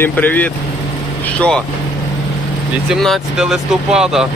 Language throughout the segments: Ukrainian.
Всім привіт! Що? 18 листопада.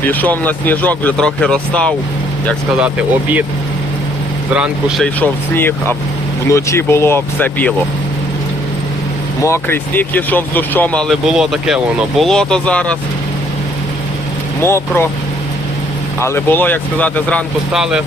Пішов на сніжок, вже трохи розстав, як сказати, обід. Зранку ще йшов сніг, а вночі було все біло. Мокрий сніг йшов з дощом, але було таке воно. Болото зараз. Мокро. Але було, як сказати, зранку стали,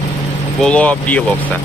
було біло все.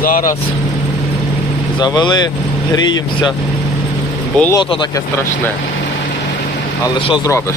Зараз завели, гріємося. Болото таке страшне. Але що зробиш?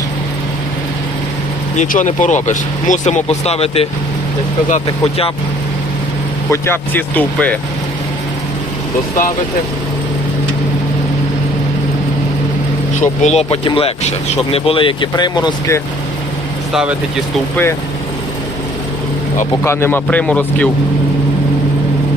Нічого не поробиш. Мусимо поставити, як сказати, хоча б, хоча б ці стовпи доставити, щоб було потім легше, щоб не були які приморозки, ставити ті стовпи. А поки нема приморозків,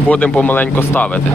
будемо помаленько ставити.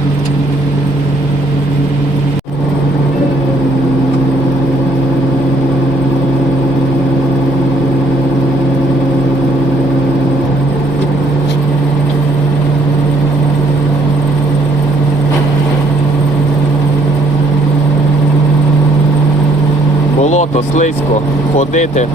Болото, слизько, ходити.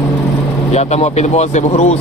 Я там підвозив груз,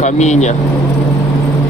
каміння.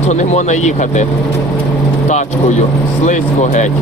То не можна їхати тачкою. Слизько геть.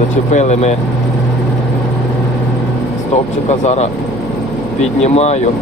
Зачепили ми стовпчика зараз піднімаю.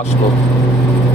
Страшно.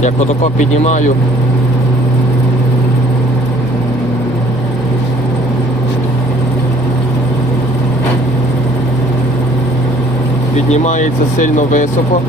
Як отако піднімаю. Піднімається сильно високо.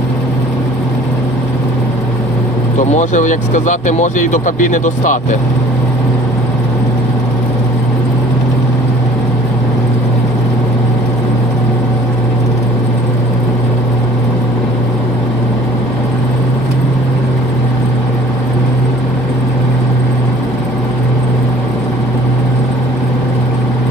То може, як сказати, може і до кабіни достати.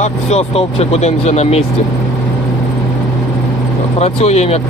Так, все, стовпчик один вже на місці. Працюємо як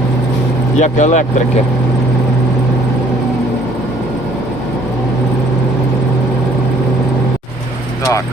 як електрики. Так,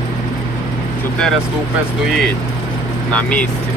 чотири стовпи стоїть на місці.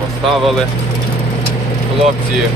Поставили. Хлопці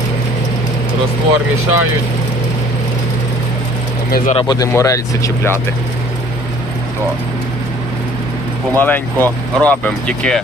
розтвор мішають. Ми зараз будемо рельси чіпляти. То помаленько робимо, тільки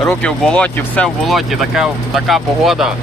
руки в болоті, все в болоті, така, така погода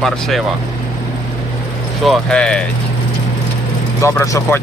паршива. Що геть. Добре, що хоч,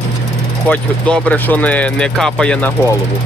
хоч добре, що не, не капає на голову.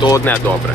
То одне добре.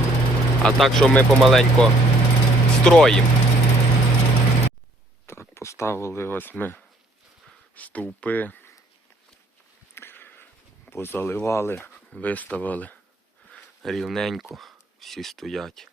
А так, що ми помаленько строїмо. Так, поставили ось ми стовпи, позаливали, виставили рівненько, всі стоять.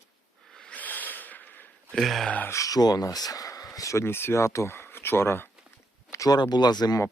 Е, Що у нас? Сьогодні свято, вчора. Вчора була зима,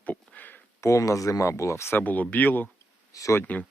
повна зима була, все було біло. Сьогодні,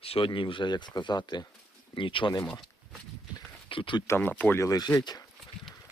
сьогодні вже, як сказати, нічого нема. Чуть-чуть там на полі лежить,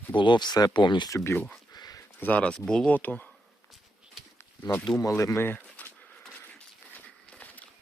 було все повністю біло. Зараз болото. Надумали ми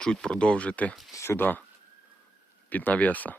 чуть продовжити сюди, під навіса.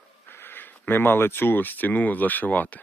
Ми мали цю стіну зашивати,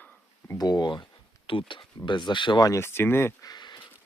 бо тут без зашивання стіни,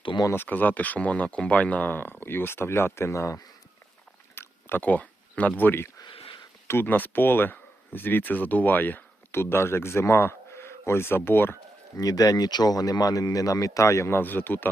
то можна сказати, що можна комбайна і оставляти на тако, на дворі. Тут нас поле, звідси задуває. Тут навіть як зима, ось забор, ніде нічого нема, не, намітає. В нас вже тут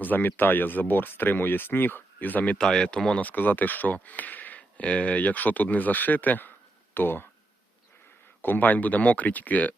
замітає, забор стримує сніг і замітає. То можна сказати, що якщо тут не зашити, то комбайн буде мокрий тільки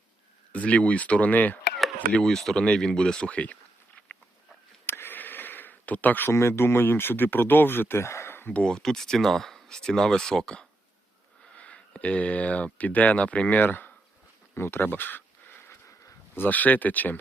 з лівої сторони, з лівої сторони він буде сухий. То так що ми думаємо сюди продовжити, бо тут стіна, стіна висока. Е, піде, наприклад, ну треба ж зашити чим.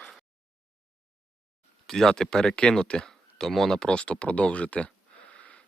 Взяти, перекинути, то можна просто продовжити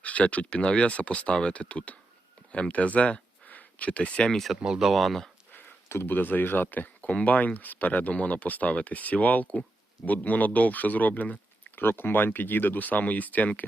ще чуть пінавеса поставити тут МТЗ чи Т-70 Молдавана. Тут буде заїжджати комбайн, спереду можна поставити сівалку, бо воно довше зроблене. Якщо комбайн підійде до самої стінки,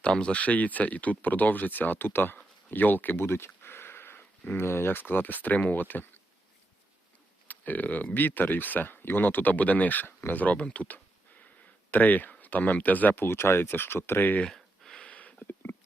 там зашиється і тут продовжиться, а тут йолки будуть, як сказати, стримувати е, вітер і все. І воно тут буде нижче. Ми зробимо тут три, там МТЗ виходить, що 3,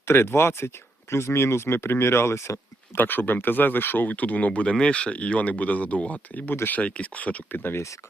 3,20 плюс-мінус ми примірялися. Так, щоб МТЗ зайшов, і тут воно буде нижче, і його не буде задувати. І буде ще якийсь кусочок під навісика.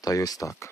Та й ось так.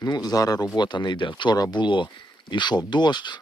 Ну, зараз робота не йде. Вчора було, йшов дощ,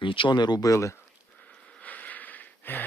нічого не робили.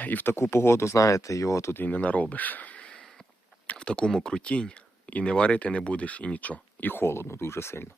І в таку погоду, знаєте, його тут і не наробиш. В такому крутінь і не варити не будеш, і нічого. І холодно дуже сильно.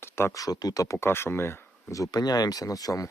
То так що тут поки що ми зупиняємося на цьому.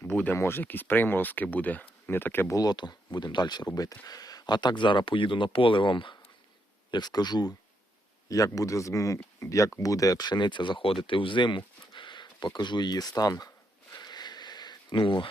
Буде, може, якісь приморозки, буде не таке болото, будемо далі робити. А так зараз поїду на поле вам, як скажу, як буде, як буде пшениця заходити у зиму. Покажу її стан. Ну,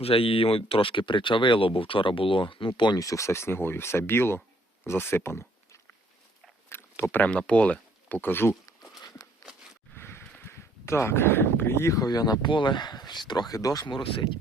вже її трошки причавило, бо вчора було ну, повністю все в снігові, все біло, засипано. То прям на поле покажу. Так, приїхав я на поле, трохи дощ моросить.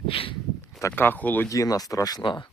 Така холодіна страшна.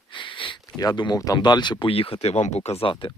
Я думав там далі поїхати вам показати.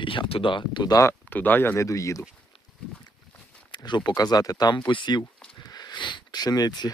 Я туди, туди, туди я не доїду. Щоб показати, там посів пшениці.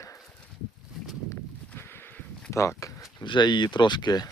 Так, вже її трошки,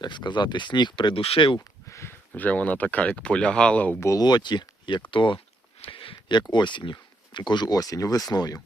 як сказати, сніг придушив. Вже вона така, як полягала в болоті, як то, як осінню. Кажу осінню, весною.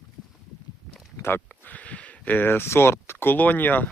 Так. Е, сорт колонія.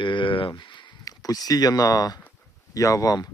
Е, посіяна, я вам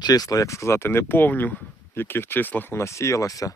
числа, як сказати, не повню, в яких числах вона сіялася.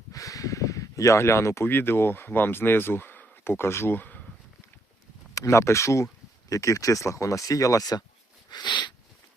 Я гляну по відео, вам знизу покажу, напишу, в яких числах вона сіялася.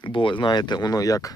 Бо, знаєте, воно як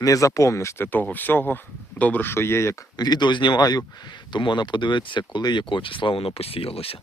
не запомниш ти того всього. Добре, що є, як відео знімаю, то можна подивитися, коли якого числа воно посіялося.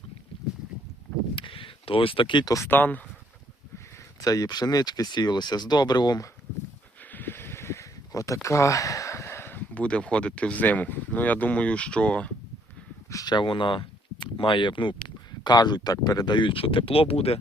То ось такий то стан цієї пшенички сіялося з добривом. Отака буде входити в зиму. Ну, я думаю, що ще вона має, ну, кажуть так, передають, що тепло буде.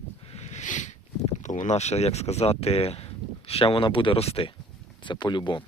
То вона ще, як сказати, ще вона буде рости. Це по-любому.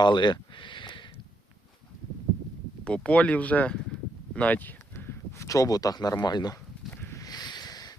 Але по полі вже навіть в чоботах нормально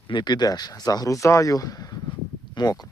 не підеш. Загрузаю, мокро.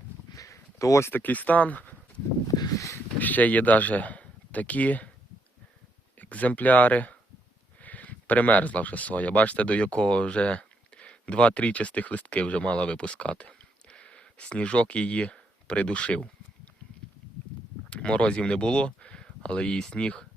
То ось такий стан. Ще є навіть такі екземпляри. Примерзла вже соя. Бачите, до якого вже 2-3 чистих листки вже мала випускати. Сніжок її придушив. Морозів не було, але її сніг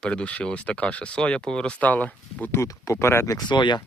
придушив. Ось така ще соя повиростала, бо тут попередник соя.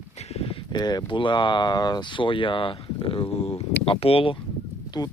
Е, Була соя е, Аполло тут.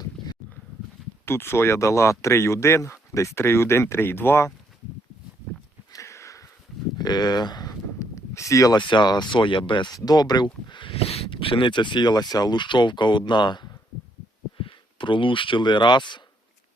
Тут соя дала 3,1, десь 3,1, 3,2. Е, Сіялася соя без добрив. Пшениця сіялася лущовка одна. Пролущили раз,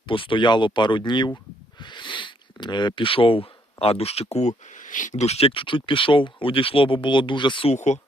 постояло пару днів. Е, Пішов, а дощику, дощик чуть-чуть пішов, одійшло, бо було дуже сухо.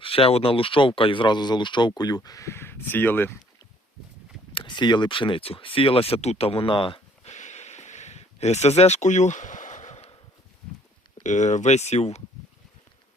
Ще одна лущовка і зразу за лущовкою сіяли сіяли пшеницю. Сіялася тут вона е, СЗшкою. Е, Висів,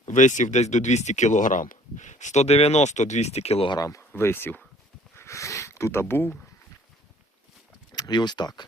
висів десь до 200 кг. 190-200 кг висів. Тут був. І ось так.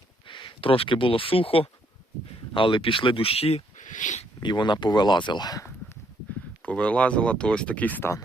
Трошки було сухо, але пішли дощі і вона повилазила. Повилазила, то ось такий стан.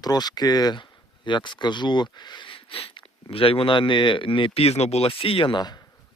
Трошки, як скажу, вже й вона не, не пізно була сіяна,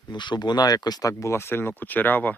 ну щоб вона якось так була сильно кучерява,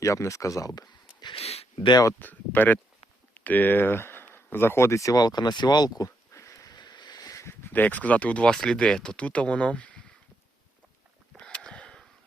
я б не сказав би. Де от перед е, заходить сівалка на сівалку, де, як сказати, у два сліди, то тут воно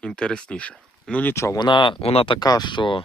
інтересніше. Ну нічого, вона, вона така, що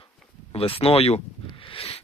весною,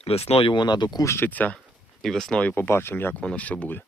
весною вона докущиться і весною побачимо, як воно все буде.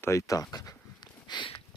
Та й так.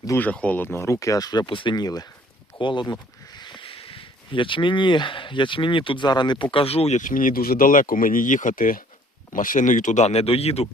Дуже холодно, руки аж вже посиніли. Холодно. Ячмені, ячмені тут зараз не покажу, ячмені дуже далеко мені їхати. Машиною туди не доїду,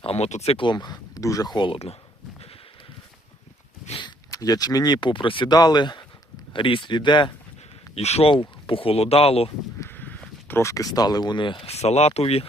а мотоциклом дуже холодно. Ячмені попросідали, ріс іде, йшов, похолодало. Трошки стали вони салатові.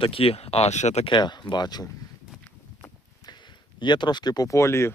Такі, а, ще таке бачу. Є трошки по полі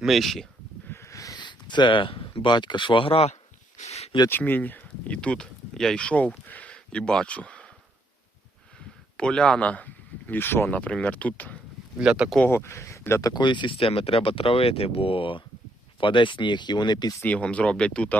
миші. Це батька швагра, ячмінь. І тут я йшов і бачу. Поляна. І що, наприклад, тут для такого, для такої системи треба травити, бо впаде сніг і вони під снігом зроблять тут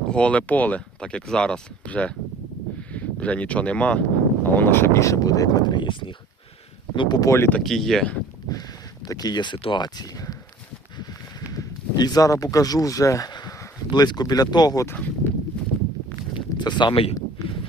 голе поле, так як зараз вже, вже нічого нема, а воно ще більше буде, як витриє сніг. Ну, по полі такі є, такі є ситуації. І зараз покажу вже близько біля того. Це самий,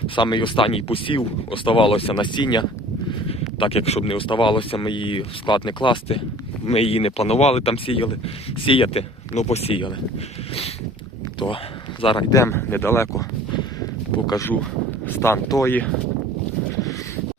самий останній посів, оставалося насіння. Так як щоб не оставалося, ми її в склад не класти. Ми її не планували там сіяли, сіяти, ну посіяли. То зараз йдемо недалеко, покажу стан тої.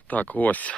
Так, ось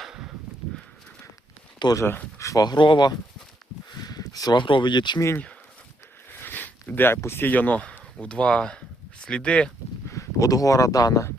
теж швагрова, швагровий ячмінь, де посіяно у два сліди від гора дана.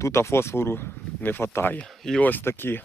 Тут фосфору не вистачає. І ось такі,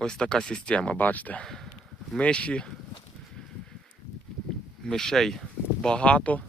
ось така система, бачите. Миші, мишей багато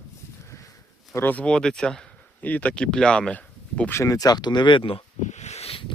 розводиться і такі плями. По пшеницях то не видно.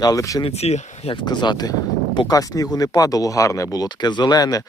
Але пшениці, як сказати, поки снігу не падало, гарне було, таке зелене,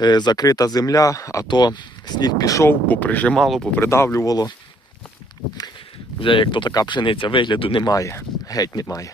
е, закрита земля, а то сніг пішов, поприжимало, попридавлювало. Вже як то така пшениця вигляду немає, геть немає.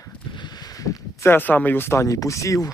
Це самий останній посів.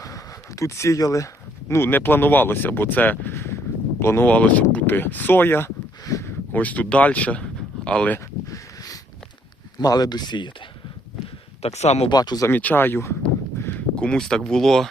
Тут сіяли. Ну, не планувалося, бо це планувалося бути соя. Ось тут далі, але мали досіяти. Так само бачу, замічаю, комусь так було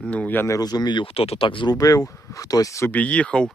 Ну, я не розумію, хто то так зробив. Хтось собі їхав.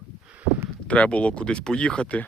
Треба було кудись поїхати.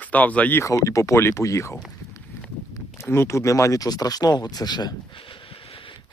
Став, заїхав і по полі поїхав. Ну тут нема нічого страшного, це ще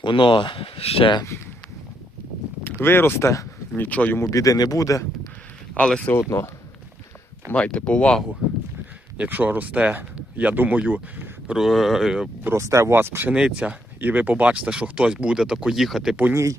воно ще виросте, нічого йому біди не буде, але все одно майте повагу. Якщо росте, я думаю, росте у вас пшениця, і ви побачите, що хтось буде тако їхати по ній,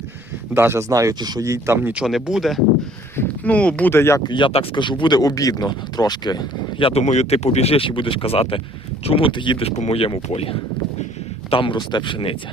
навіть знаючи, що їй там нічого не буде. Ну, буде, як я так скажу, буде обідно трошки. Я думаю, ти побіжиш і будеш казати, чому ти їдеш по моєму полі. Там росте пшениця.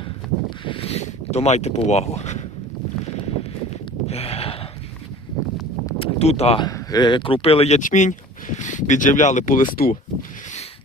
То майте повагу. Тут а, е, крупили ячмінь, підживляли по листу.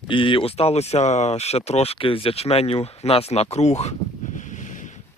І осталося ще трошки з ячменю нас на круг.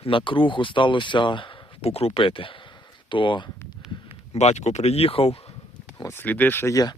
На круг осталося покрупити. То батько приїхав, от сліди ще є.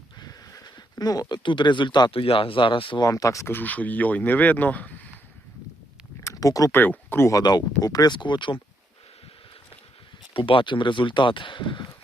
Ну, тут результату я зараз вам так скажу, що його й не видно. Покрупив, круга дав оприскувачем. Побачимо результат,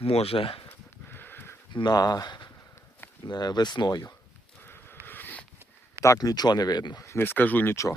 може, на е, весною. Так нічого не видно, не скажу нічого.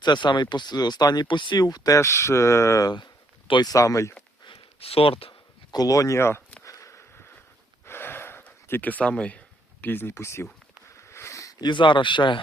Це самий останній посів, теж е, той самий сорт, колонія, тільки самий пізній посів. І зараз ще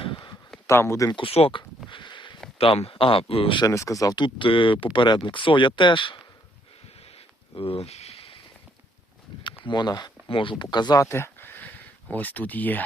там один кусок, там, а, е, ще не сказав, тут е, попередник соя теж. Е, Мона можу показати. Ось тут є.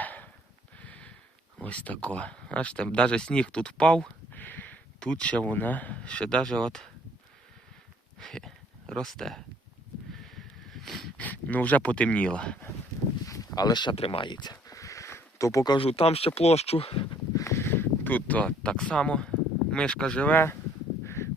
Ось тако. Бачите, навіть сніг тут впав. Тут ще вона, ще навіть от росте. Ну вже потемніла. Але ще тримається. То покажу там ще площу. Тут о, так само мишка живе,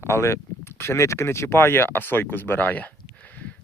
але пшенички не чіпає, а сойку збирає.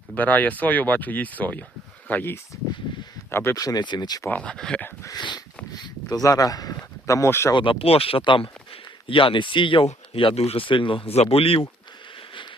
Збирає сою, бачу, їсть сою. Хай їсть. Аби пшениці не чіпала. То зараз там ще одна площа, там я не сіяв, я дуже сильно заболів.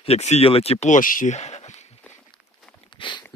Як сіяли ті площі,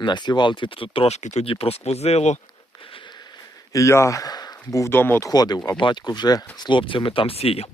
на сівалці трошки тоді просквозило. І я був вдома відходив, а батько вже з хлопцями там сіяв.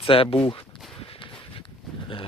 Це був. е,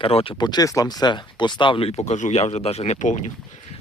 Коротше, по числам все поставлю і покажу, я вже навіть не повню.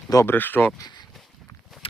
Добре, що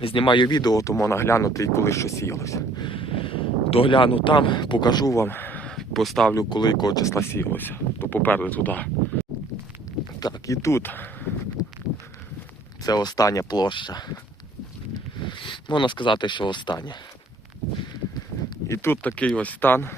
знімаю відео, то можна глянути і коли що сіялося. Догляну там, покажу вам, поставлю, коли якого числа сіялося. То поперли туди. Так, і тут. Це остання площа. Можна сказати, що остання. І тут такий ось стан.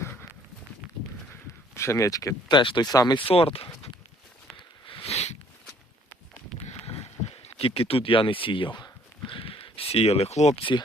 Пшенички. Теж той самий сорт. Тільки тут я не сіяв. Сіяли хлопці.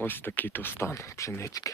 Ось такий то стан пшенички.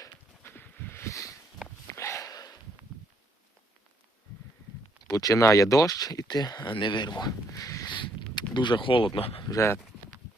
Починає дощ іти, а не вирву. Дуже холодно, вже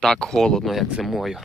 так холодно, як зимою.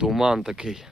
Туман такий.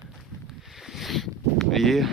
І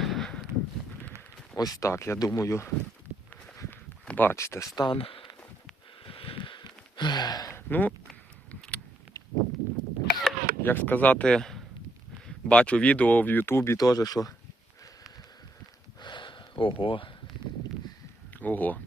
ось так, я думаю, бачите стан. Ну, як сказати, бачу відео в Ютубі теж, що. Ого. Ого.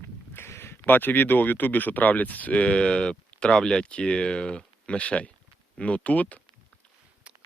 Бачу відео в Ютубі, що травлять, е, травлять е, мишей. Ну тут,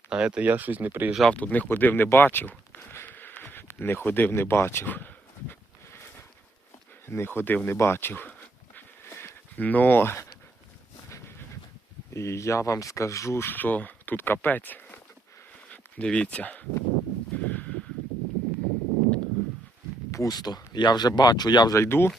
знаєте, я щось не приїжджав, тут не ходив, не бачив. Не ходив, не бачив. Не ходив, не бачив. Но і я вам скажу, що тут капець. Дивіться. Пусто. Я вже бачу, я вже йду.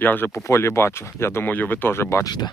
Я вже по полі бачу. Я думаю, ви теж бачите.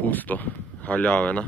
Пусто. Галявина.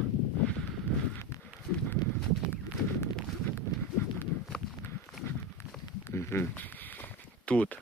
Тут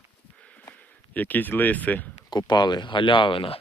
якісь лиси копали, галявина.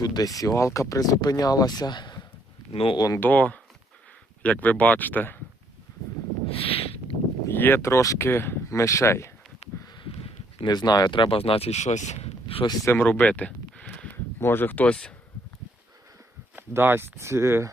Тут десь сівалка призупинялася. Ну, ондо, як ви бачите, є трошки мишей. Не знаю, треба, значить, щось, щось з цим робити. Може хтось дасть. е,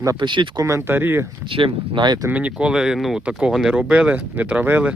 Напишіть в коментарі, чим, знаєте, ми ніколи ну, такого не робили, не травили.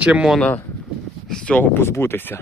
Чим можна з цього позбутися?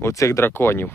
Оцих драконів.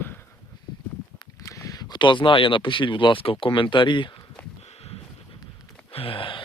Хто знає, напишіть, будь ласка, в коментарі,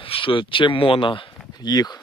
що чим можна їх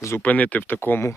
зупинити в такому,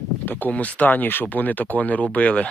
в такому стані, щоб вони такого не робили.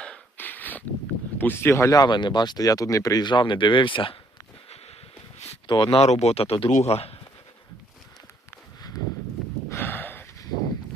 Пусті галявини, бачите, я тут не приїжджав, не дивився. То одна робота, то друга.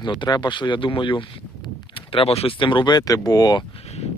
Ну треба, що я думаю, треба щось з цим робити, бо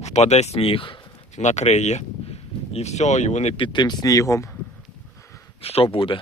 впаде сніг, накриє. І все, і вони під тим снігом. Що буде?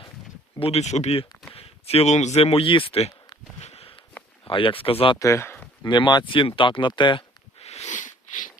Будуть собі цілу зиму їсти. А як сказати, нема цін так на те.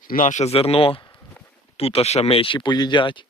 Наше зерно, тут ще миші поїдять,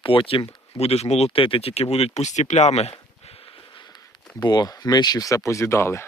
потім будеш молотити, тільки будуть пусті плями, бо миші все позідали.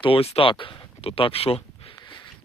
То ось так. То так, що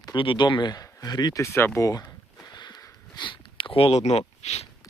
пру додому грітися, бо холодно,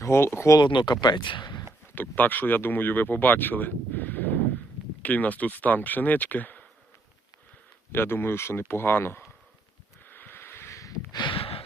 гол- холодно капець. То- Так що я думаю, ви побачили, який у нас тут стан пшенички. Я думаю, що непогано.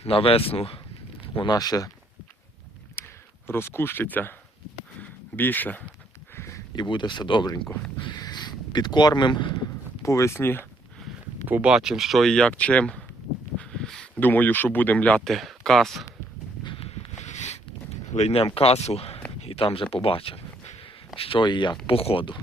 На весну вона ще розкущиться більше і буде все добренько. Підкормим по весні, побачимо, що і як чим. Думаю, що будемо ляти кас. Лейнем касу і там вже побачимо, що і як, по ходу.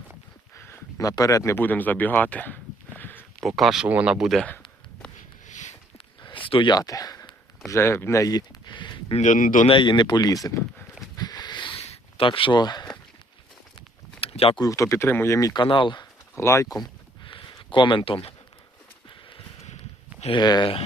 Наперед не будемо забігати, поки що вона буде стояти. Вже в неї, до неї не поліземо. Так що дякую, хто підтримує мій канал лайком, коментом, е,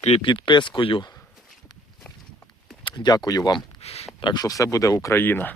підпискою. Дякую вам. Так що все буде Україна.